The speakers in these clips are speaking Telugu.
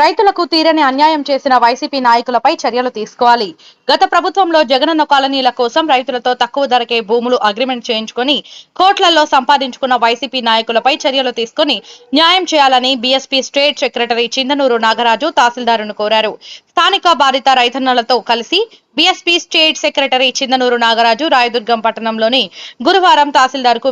రైతులకు తీరని అన్యాయం చేసిన వైసీపీ నాయకులపై చర్యలు తీసుకోవాలి. గత ప్రభుత్వంలో జగనన్న కాలనీల కోసం రైతులతో తక్కువ ధరకే భూములు అగ్రిమెంట్ చేయించుకొని కోట్లలో సంపాదించుకున్న వైసీపీ నాయకులపై చర్యలు తీసుకుని న్యాయం చేయాలని BSP state secretary Chindanuru Nagaraju తహసీల్దారును కోరారు. స్థానిక బాధిత రైతన్నలతో కలిసి BSP state secretary Chindanuru Nagaraju Rayadurgam పట్టణంలోని గురువారం తహసీల్దార్కు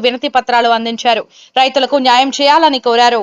వినతి పత్రాలు అందించారు. రైతులకు న్యాయం చేయాలని కోరారు.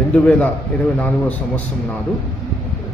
రెండు వేల ఇరవై నాలుగవ సంవత్సరం నాడు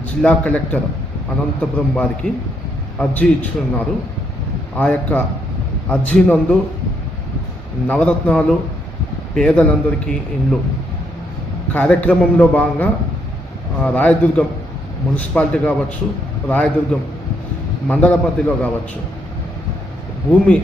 జిల్లా కలెక్టర్ అనంతపురం వారికి అర్జీ ఇచ్చున్నారు ఆ యొక్క అర్జీ నందు నవరత్నాలు పేదలందరికీ ఇండ్లు. కార్యక్రమంలో భాగంగా రాయదుర్గం మున్సిపాలిటీ కావచ్చు రాయదుర్గం మండల పరిధిలో కావచ్చు భూమి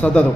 సదరు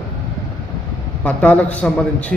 పట్టాలకు సంబంధించి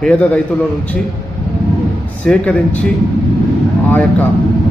పేద రైతుల నుంచి సేకరించి ఆ యొక్క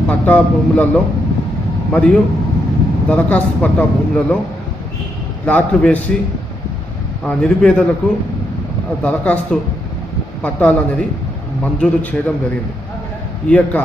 పట్టా భూములలో మరియు దరఖాస్తు పట్టా భూములలో ప్లాట్లు వేసి ఆ, నిరుపేదలకు దరఖాస్తు పట్టాలు అనేది మంజూరు చేయడం జరిగింది. ఈ యొక్క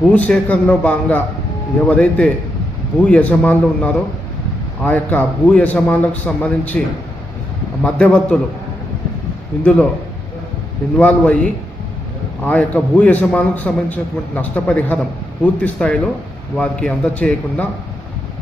భూ సేకరణలో భాగంగా ఎవరైతే భూ యజమానులు ఉన్నారో ఆ యొక్క భూ యజమానులకు సంబంధించి మధ్యవర్తులు ఇందులో ఇన్వాల్వ్ అయ్యి ఆ యొక్క భూ యజమానులకు సంబంధించినటువంటి నష్టపరిహారం పూర్తి స్థాయిలో వారికి అందచేయకుండా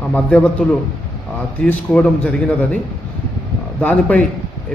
ఆ మధ్యవర్తులు తీసుకోవడం జరిగినదని దానిపై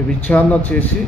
విచారణ చేసి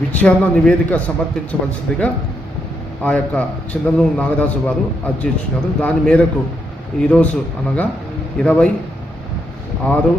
విచారణ నివేదిక సమర్పించవలసిందిగా ఆ యొక్క చంద్రనూరు నాగరాజు వారు అర్జీ ఇచ్చినారు దాని మేరకు ఈరోజు అనగా ఇరవై ఆరు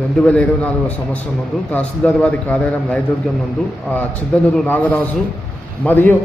రెండు వేల ఇరవై నాలుగవ సంవత్సరం నందు తహసీల్దార్ వారి కార్యాలయం రాయదుర్గం నందు ఆ చిందనూరు నాగరాజు మరియు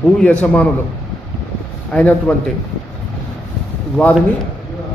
భూ యజమానులు అయినటువంటి వారిని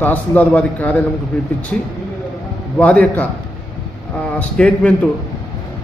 తహసీల్దార్ వారి కార్యాలయంకు పిలిపించి వారి యొక్క స్టేట్మెంటు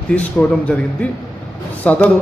తీసుకోవడం జరిగింది. సదరు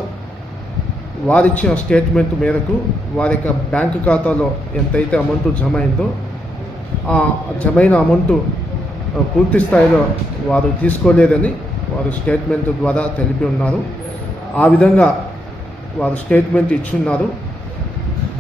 వారిచ్చిన స్టేట్మెంట్ మేరకు వారి యొక్క బ్యాంకు ఖాతాలో ఎంతైతే అమౌంట్ జమ అయిందో ఆ జమైన అమౌంట్ పూర్తి స్థాయిలో వారు తీసుకోలేదని వారు స్టేట్మెంట్ ద్వారా తెలిపి ఉన్నారు. ఆ విధంగా వారు స్టేట్మెంట్ ఇచ్చున్నారు.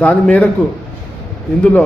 దాని మేరకు ఇందులో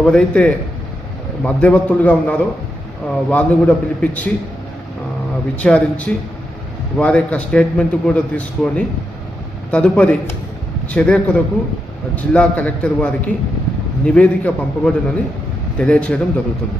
ఎవరైతే మధ్యవర్తులుగా ఉన్నారో వారిని కూడా పిలిపించి విచారించి వారి యొక్క స్టేట్మెంట్ కూడా తీసుకొని తదుపరి చర్య కొరకు జిల్లా కలెక్టర్ వారికి నివేదిక పంపబడునని తెలియచేయడం జరుగుతుంది.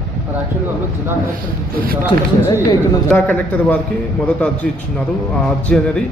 జిల్లా కలెక్టర్ జిల్లా కలెక్టర్ వారికి మొదట అర్జీ ఇచ్చున్నారు ఆ అర్జీ అనేది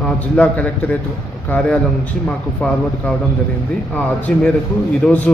ఆ జిల్లా కలెక్టరేట్ కార్యాలయం నుంచి మాకు ఫార్వర్డ్ కావడం జరిగింది. ఆ అర్జీ మేరకు ఈరోజు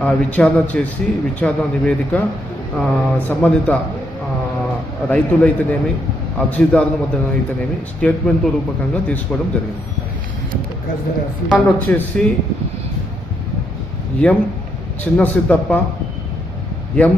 ఆ, విచారణ చేసి విచారణ నివేదిక ఆ, సంబంధిత ఆ, రైతులైతేనేమి అర్జీదారుల వద్ద అయితేనేమి స్టేట్మెంట్ రూపకంగా తీసుకోవడం జరిగింది. వాళ్ళు వచ్చేసి ఎం చిన్న సిద్ధప్ప ఎం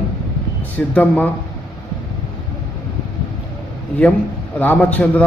సిద్ధమ్మ ఎం రామచంద్ర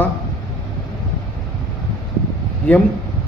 ఎం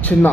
చిన్న.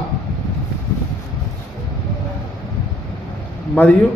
మరియు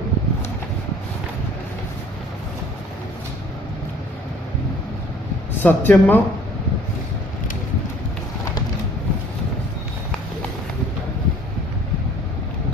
సత్యమ్మ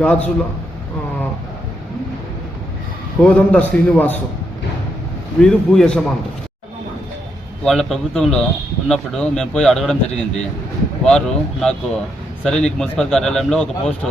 గాజుల కోదండ శ్రీనివాసు. వీరు భూ వాళ్ళ ప్రభుత్వంలో ఉన్నప్పుడు మేము పోయి అడగడం జరిగింది. వారు నాకు సరే నీకు మున్సిపల్ కార్యాలయంలో ఒక పోస్టు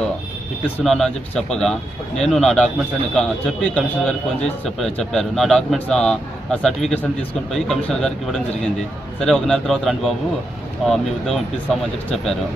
ఇప్పిస్తున్నాను అని చెప్పి చెప్పగా నేను నా డాక్యుమెంట్స్ అని చెప్పి కమిషనర్ గారికి ఫోన్ చేసి చెప్ప చెప్పారు. నా డాక్యుమెంట్స్ ఆ- సర్టిఫికేషన్ సర్టిఫికేట్స్ అని తీసుకొని పోయి కమిషనర్ గారికి ఇవ్వడం జరిగింది. సరే ఒక నెల తర్వాత రండి బాబు మీ ఉద్యోగం ఇప్పిస్తామని చెప్పి చెప్పారు.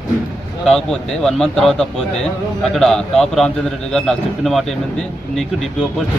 కాకపోతే వన్ మంత్ తర్వాత పోతే అక్కడ కాపు రామచంద్ర రెడ్డి గారు నాకు చెప్పిన మాట ఏమింది? నీకు డిపిఓ పోస్ట్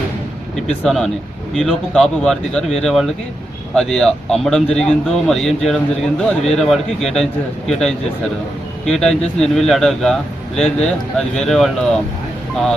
ఇప్పిస్తాను అని. ఈలోపు కాపు భారతి గారు వేరే వాళ్ళకి అది అమ్మడం జరిగిందో మరి ఏం చేయడం జరిగిందో అది వేరే వాళ్ళకి కేటాయించే కేటాయించేశారు. కేటాయించేసి నేను వెళ్ళి అడగగా లేదే అది వేరే వాళ్ళు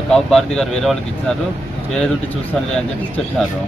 కాపు భారతి గారు వేరే వాళ్ళకి ఇచ్చినారు. వేరేది ఉంటే చూస్తానులే అని చెప్పి చెప్పినారు.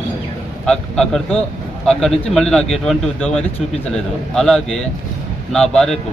అక్కడితో అక్కడి నుంచి మళ్ళీ నాకు ఎటువంటి ఉద్యోగం అయితే చూపించలేదు. అలాగే నా భార్యకు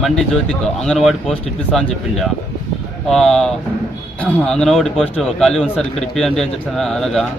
మండి జ్యోతికు అంగన్వాడీ పోస్ట్ ఇప్పిస్తా అని చెప్పిండా. అంగన్వాడీ పోస్ట్ ఖాళీ ఉంది సార్ ఇక్కడ ఇప్పియండి అని చెప్పి అనగా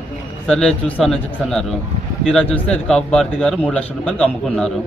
సర్లే చూస్తానని చెప్తున్నారు తీరా చూస్తే అది కాపు భారతి గారు మూడు లక్షల రూపాయలకి అమ్ముకున్నారు.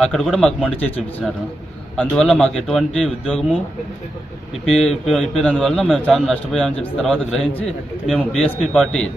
అక్కడ కూడా మాకు మండి చేసి చూపించినారు. అందువల్ల మాకు ఎటువంటి ఉద్యోగము ఇప్పి ఇప్పి- ఇప్పినందువలన మేము చాలా నష్టపోయామని చెప్పి తర్వాత గ్రహించి మేము BSP party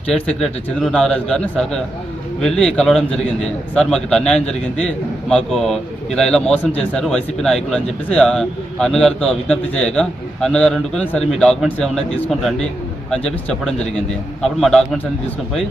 state secretary Chandru Nagaraj గారిని సహక వెళ్ళి కలవడం జరిగింది. సార్ మాకు ఇట్లా అన్యాయం జరిగింది. మాకు ఇలా ఇలా మోసం చేశారు వైసీపీ నాయకులు అని చెప్పేసి అన్నగారితో విజ్ఞప్తి చేయగా అన్నగారు అండుకుని సరే మీ డాక్యుమెంట్స్ ఏమున్నాయి తీసుకొని రండి అని చెప్పేసి చెప్పడం జరిగింది. అప్పుడు మా డాక్యుమెంట్స్ అన్ని తీసుకుని పోయి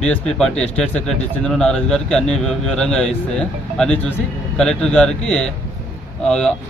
BSP party state secretary Chandru Nagaraj గారికి అన్ని వివరంగా ఇస్తే అన్నీ చూసి కలెక్టర్ గారికి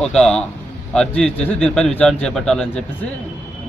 ఒక అర్జీ ఇచ్చేసి దీనిపైన విచారణ చేపట్టాలని చెప్పేసి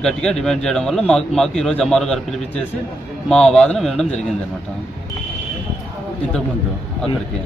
గట్టిగా డిమాండ్ చేయడం వల్ల మాకు మాకు ఈరోజు ఎంఆర్ఓ గారు పిలిపించేసి మా వాదన వినడం జరిగింది అనమాట ఇంతకుముందు అక్కడికి.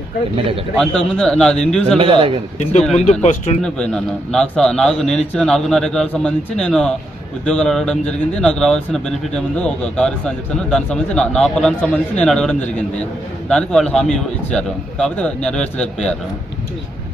అంతకుముందు నాది ఇండివిజువల్గా ఇంతకు ముందు first నేను పోయినాను నాకు స- నాకు నేను ఇచ్చిన నాలుగున్నర ఎకరాలకు సంబంధించి నేను ఉద్యోగాలు అడగడం జరిగింది. నాకు రావాల్సిన బెనిఫిట్ ఏముందో ఒక కార్ ఇస్తా అని చెప్తాను. దానికి సంబంధించి నా- పొలానికి సంబంధించి నేను అడగడం జరిగింది. దానికి వాళ్ళు హామీ ఇచ్చారు. కాకపోతే నెరవేర్చలేకపోయారు.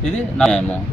ఇది నా న్యాయము.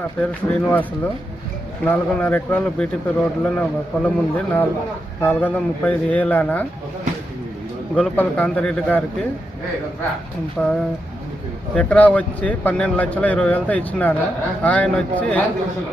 నా పేరు శ్రీనివాసులు. నాలుగున్నర ఎకరాలు బీటీపీ రోడ్లో పొలం ఉంది. నాలుగు నాలుగు వందల ముప్పై ఐదు ఏలాన గొలపల్లి కాంతారెడ్డి గారికి ఎకరా వచ్చి పన్నెండు లక్షల ఇరవై వేలతో ఇచ్చినాను ఆయన వచ్చి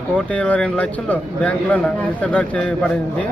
కోటి ఇరవై రెండు లక్షలు బ్యాంకులో విత్డ్రా చేయబడింది.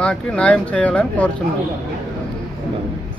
మాకు న్యాయం చేయాలని కోరుచున్నాను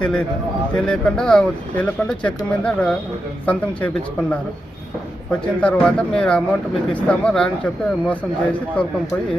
తెలియదు. తెలియకుండా తెలియకుండా చెక్ మీద సొంతం చేయించుకున్నారు వచ్చిన తర్వాత మీరు అమౌంట్ మీకు ఇస్తామో రాని చెప్పి మోసం చేసి తోలుకొని పోయి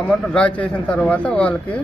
అమౌంట్ డ్రా చేసిన తర్వాత వాళ్ళకి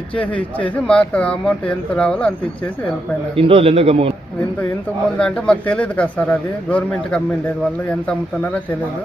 ఇచ్చేసి ఇచ్చేసి మాకు అమౌంట్ ఎంత రావాలో అంత ఇచ్చేసి వెళ్ళిపోయినారు. గమ్మున ఇంత ఇంత ముందు అంటే మాకు తెలియదు కదా సార్ అది. గవర్నమెంట్కి అమ్మిండేది వాళ్ళు ఎంత అమ్ముతున్నారో తెలియదు.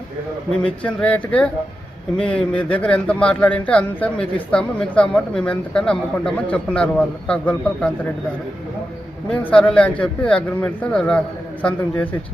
మేము ఇచ్చిన రేటుకే మీ మీ దగ్గర ఎంత మాట్లాడింటే అంతే మీకు ఇస్తాము మిగతా అమౌంట్ మేము ఎంతకన్నా అమ్ముకుంటామని చెప్పున్నారు వాళ్ళు. గొల్పల్ కాంతారెడ్డి గారు. మేము సరేలే అని చెప్పి అగ్రిమెంట్తో సంతకం చేసి ఇచ్చిన